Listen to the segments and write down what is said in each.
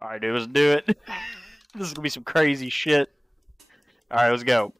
Alright, dude, let's do it. this is gonna be some crazy shit. Alright, let's go.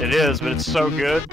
It is, but it's so good.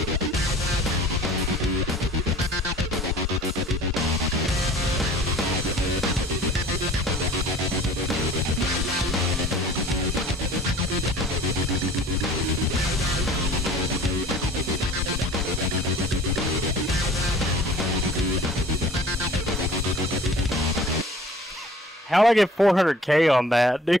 How'd I get 400k on that, dude?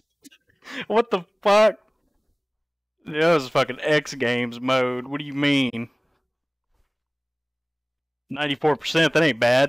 what the fuck? That was fucking X Games mode. What do you mean? 94%, that ain't bad.